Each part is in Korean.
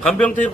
간병태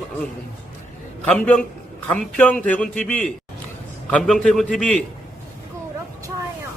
간병 간평 대군 TV 간병태군 TV 구독 좋아요.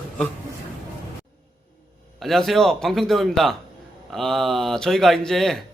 안녕하세요. 광평대호입니다. 아, 저희가 이제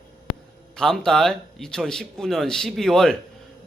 다음 달 2019년 12월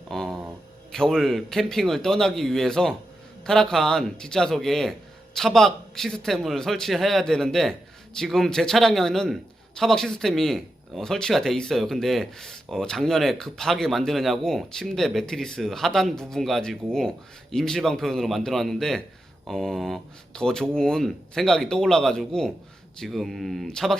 어, 겨울 캠핑을 떠나기 위해서 타락한 뒷좌석에 차박 시스템을 설치해야 되는데 지금 제 차량에는 차박 시스템이 어, 설치가 돼 있어요. 근데 어, 작년에 급하게 만드느냐고 침대 매트리스 하단 부분 가지고 임시 방편으로 만들어놨는데 어, 더 좋은 생각이 떠올라가지고 지금 차박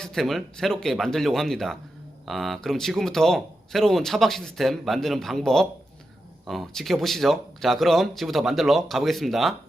시스템을 새롭게 만들려고 합니다. 아, 그럼 지금부터 새로운 차박 시스템 만드는 방법 어, 지켜보시죠. 자, 그럼 지금부터 만들러 가보겠습니다.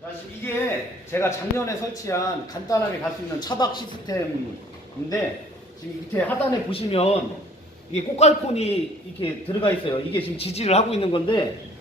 자, 지금 이게 제가 작년에 설치한 간단하게 갈 수 있는 차박 시스템인데 지금 밑에 하단에 보시면 이게 꽃갈콘이 이렇게 들어가 있어요. 이게 지금 지지를 하고 있는 건데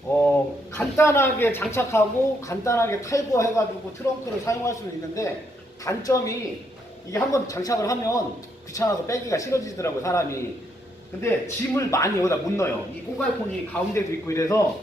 어, 간단하게 장착하고 간단하게 탈거해가지고 트렁크를 사용할 수는 있는데 단점이 이게 한번 장착을 하면 귀찮아서 빼기가 싫어지더라고요 사람이 근데 짐을 많이 여기다 못 넣어요 이 꼬갈콘이 가운데도 있고 이래서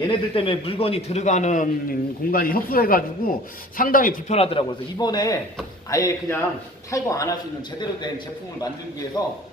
얘네들 때문에 물건이 들어가는 공간이 협소해가지고 상당히 불편하더라고요 그래서 이번에 아예 그냥 탈거 안 할 수 있는 제대로 된 제품을 만들기 위해서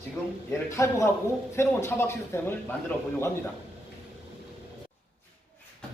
지금 얘를 탈거하고 새로운 차박 시스템을 만들어 보려고 합니다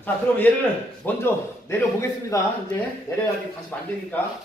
자, 그럼 얘를 먼저 내려 보겠습니다. 이제 내려야지 다시 만드니까.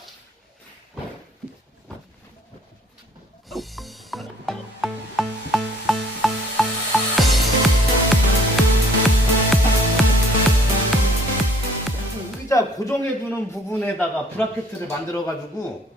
고정해주는 부분에다가 브라켓을 만들어가지고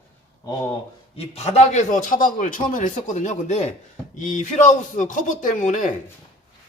어, 이 바닥에서 차박을 처음에 했었거든요. 근데 이 휠하우스 커버 때문에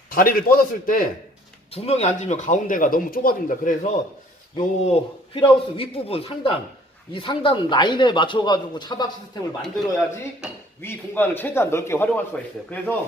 다리를 뻗었을 때 두 명이 앉으면 가운데가 너무 좁아집니다. 그래서 요 휠하우스 윗부분 상단 이 상단 라인에 맞춰가지고 차박 시스템을 만들어야지 위 공간을 최대한 넓게 활용할 수가 있어요. 그래서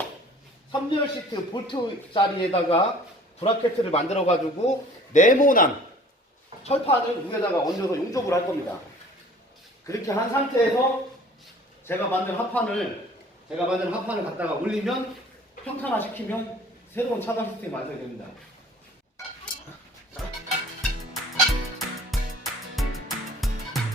3열 시트 볼트 자리에다가 브라켓을 만들어가지고 네모난 철판을 위에다가 얹어서 용접을 할 겁니다. 그렇게 한 상태에서 제가 만든 합판을 제가 만든 합판을 갖다가 올리면 평탄화 시키면 새로운 차단 시스템이 완성이 됩니다.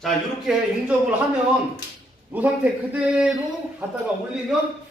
자 이렇게 용접을 하면 이 상태 그대로 갖다가 올리면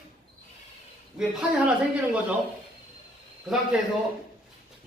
위에 판이 하나 생기는 거죠. 그 상태에서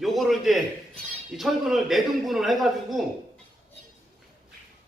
요거를 이제 이 철근을 네 등분을 해가지고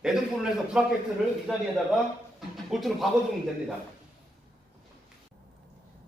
네 등분을 해서 브라켓을 이 자리에다가 볼트를 박아주면 됩니다.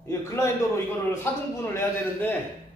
이 글라인더로 이거를 4등분을 해야 되는데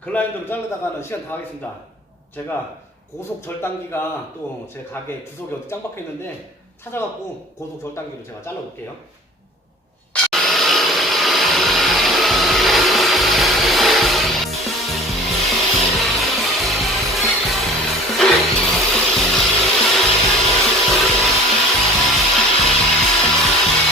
글라인더로 자르다가는 시간 다 하겠습니다. 제가 고속 절단기가 또 제 가게 구석에 어디 짱 박혀 있는데 찾아갖고 고속 절단기로 제가 잘라볼게요.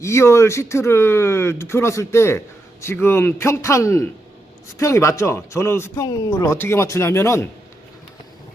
이열 시트를 눕혀놨을 때 지금 평탄 수평이 맞죠? 저는 수평을 어떻게 맞추냐면은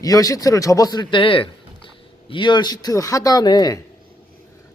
2열 시트를 접었을 때 2열 시트 하단에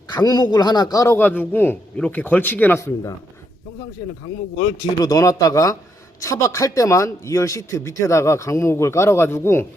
강목을 하나 깔아가지고 이렇게 걸치게 해놨습니다. 평상시에는 강목을 뒤로 넣어놨다가 차박할 때만 2열 시트 밑에다가 강목을 깔아가지고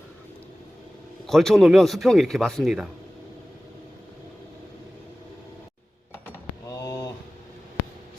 걸쳐놓으면 수평이 이렇게 맞습니다.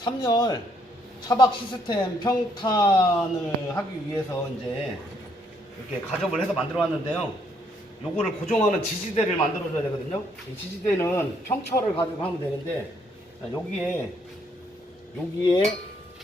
3열 차박 시스템 평탄을 하기 위해서 이제 이렇게 가접을 해서 만들어 왔는데요. 요거를 고정하는 지지대를 만들어 줘야 되거든요. 이 지지대는 평철을 가지고 하면 되는데 자, 여기에 여기에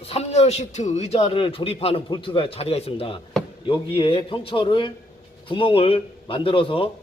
3열 시트 의자를 조립하는 볼트가 자리가 있습니다. 여기에 평철을 구멍을 만들어서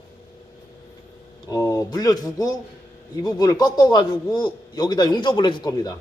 어, 물려주고 이 부분을 꺾어 가지고 여기다 용접을 해줄 겁니다.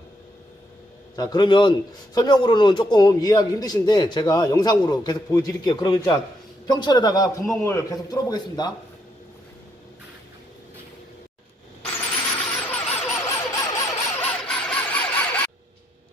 자, 그러면 설명으로는 조금 이해하기 힘드신데 제가 영상으로 계속 보여드릴게요. 그럼 일단 평철에다가 구멍을 계속 뚫어 보겠습니다.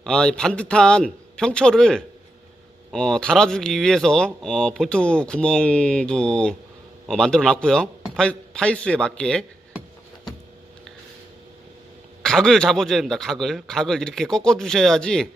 아, 이 반듯한 평철을 어, 달아주기 위해서 어, 볼트 구멍도 어, 만들어 놨고요. 파이, 파이수에 맞게 각을 잡아줘야 됩니다. 각을 각을 이렇게 꺾어 주셔야지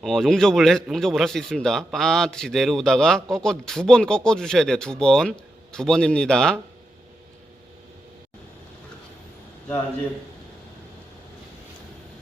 어, 용접을 해, 용접을 할 수 있습니다. 반드시 내려오다가 꺾어 두 번 꺾어 주셔야 돼요. 두 번. 두 번입니다. 자, 이제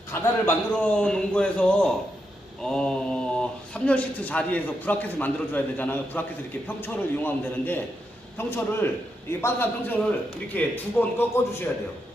가다를 만들어 놓은 거에서 어, 3열 시트 자리에서 브라켓을 만들어 줘야 되잖아요. 브라켓을 이렇게 평철을 이용하면 되는데 평철을 이 빨간 평철을 이렇게 두 번 꺾어 주셔야 돼요.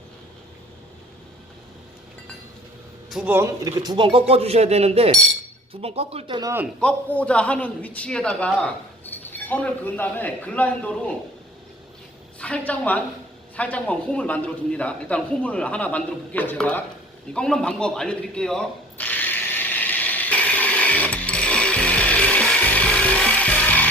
두 번 이렇게 두 번 꺾어 주셔야 되는데 두 번 꺾을 때는 꺾고자 하는 위치에다가 선을 그은 다음에 글라인더로 살짝만 살짝만 홈을 만들어 줍니다. 일단 홈을 하나 만들어 볼게요. 제가 이 꺾는 방법 알려드릴게요.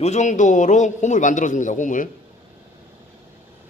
요 정도로 홈을 만들어 줍니다. 홈을.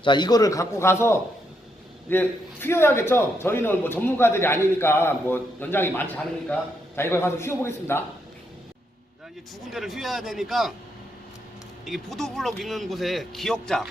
자 이거를 갖고 가서 이제 휘어야겠죠. 저희는 뭐 전문가들이 아니니까 뭐 연장이 많지 않으니까 자 이걸 가서 휘어 보겠습니다. 자 이제 두 군데를 휘어야 되니까 이게 보도블럭 있는 곳에 기역자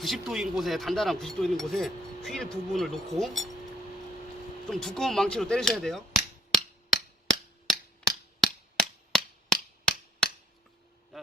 90도인 곳에 단단한 90도 있는 곳에 휠 부분을 놓고 좀 두꺼운 망치로 때리셔야 돼요.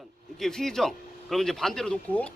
자, 이렇게 휘죠. 그럼 이제 반대로 놓고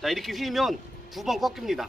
자 이렇게 휘면 두 번 꺾입니다.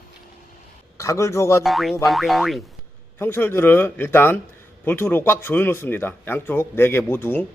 각을 줘가지고 만든 평철들을 일단 볼트로 꽉 조여 놓습니다. 양쪽 네개 모두.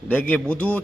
네개 모두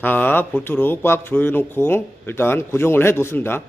다 볼트로 꽉 조여 놓고 일단 고정을 해 놓습니다.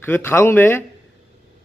그 다음에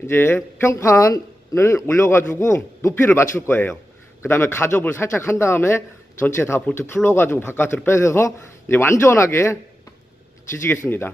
이제 평판을 올려가지고 높이를 맞출 거예요. 그 다음에 가접을 살짝 한 다음에 전체 다 볼트 풀러가지고 바깥으로 빼서 이제 완전하게 지지겠습니다.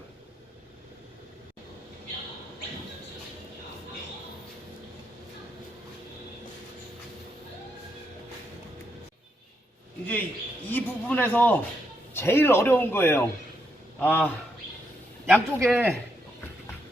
이제 이 부분에서 제일 어려운 거예요. 아, 양쪽에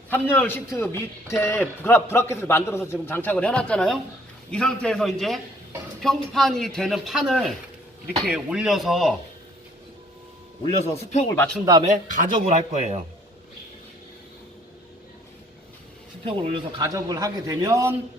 3열 시트 밑에 브라, 브라켓을 만들어서 지금 장착을 해놨잖아요. 이 상태에서 이제 평판이 되는 판을 이렇게 올려서 올려서 수평을 맞춘 다음에 가접을 할 거예요. 수평을 올려서 가접을 하게 되면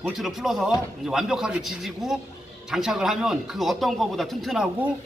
볼트를 풀어서 완벽하게 지지고 장착을 하면 그 어떤 거보다 튼튼하고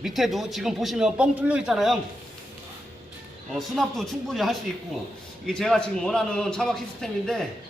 밑에도 지금 보시면 뻥 뚫려 있잖아요. 어, 수납도 충분히 할 수 있고 이게 제가 지금 원하는 차박 시스템인데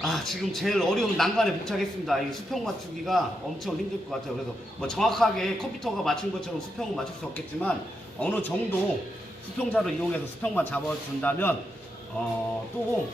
아 지금 제일 어려운 난간에 봉착했습니다. 이 수평 맞추기가 엄청 힘들 것 같아요. 그래서 뭐 정확하게 컴퓨터가 맞춘 것처럼 수평을 맞출 수 없겠지만 어느 정도 수평자를 이용해서 수평만 잡아준다면 어, 또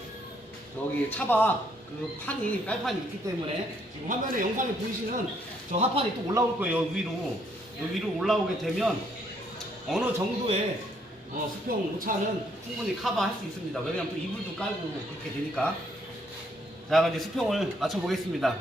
저기 차박 그 판이 깔판이 있기 때문에 지금 화면에 영상에 보이시는 저 하판이 또 올라올 거예요 위로 요 위로 올라오게 되면 어느 정도의 어, 수평 오차는 충분히 커버할 수 있습니다. 왜냐하면 또 이불도 깔고 그렇게 되니까. 자, 이제 수평을 맞춰 보겠습니다.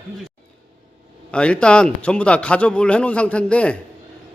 아, 일단 전부 다 가접을 해놓은 상태인데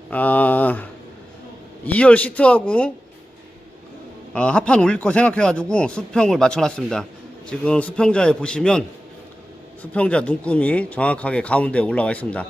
아, 2열 시트하고 아, 합판 올릴 거 생각해가지고 수평을 맞춰놨습니다. 지금 수평자에 보시면 수평자 눈금이 정확하게 가운데 올라와 있습니다.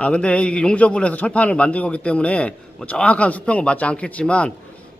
아 근데 이게 용접을 해서 철판을 만들 거기 때문에 뭐 정확한 수평은 맞지 않겠지만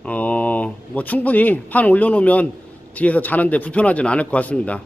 어 뭐 충분히 판 올려놓으면 뒤에서 자는데 불편하지는 않을 것 같습니다.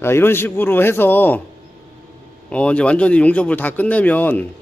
자, 이런 식으로 해서 어 이제 완전히 용접을 다 끝내면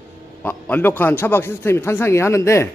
와- 완벽한 차박 시스템이 탄생이 하는데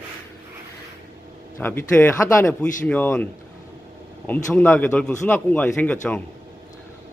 자 밑에 하단에 보이시면 엄청나게 넓은 수납 공간이 생겼죠.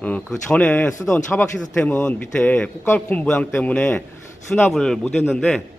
어, 그 전에 쓰던 차박 시스템은 밑에 꽃갈콘 모양 때문에 수납을 못했는데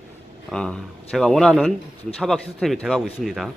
아, 제가 원하는 지금 차박 시스템이 돼가고 있습니다.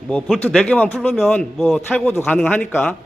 뭐 볼트 4개만 풀르면 뭐 탈거도 가능하니까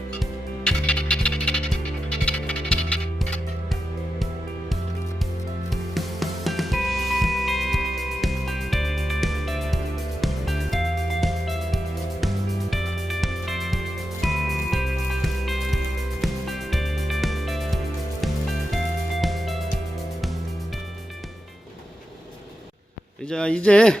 이제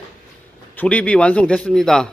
조립이 완성됐습니다.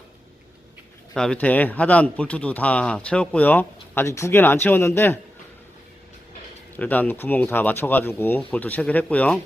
자 밑에 하단 볼트도 다 채웠고요. 아직 두 개는 안 채웠는데 일단 구멍 다 맞춰 가지고 볼트 체결했고요.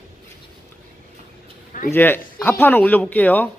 이제 하판을 올려 볼게요.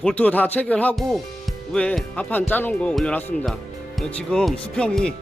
볼트 다 체결하고 위에 하판 짜놓은 거 올려놨습니다. 어, 지금 수평이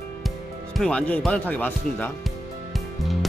수평이 완전히 빠듯하게 맞습니다.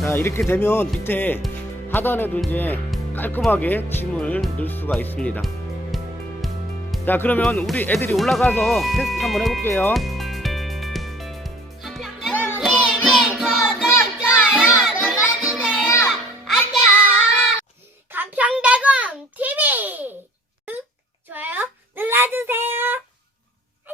자 이렇게 되면 밑에 하단에도 이제 깔끔하게 짐을 넣을 수가 있습니다. 자 그러면 우리 애들이 올라가서 테스트 한번 해볼게요.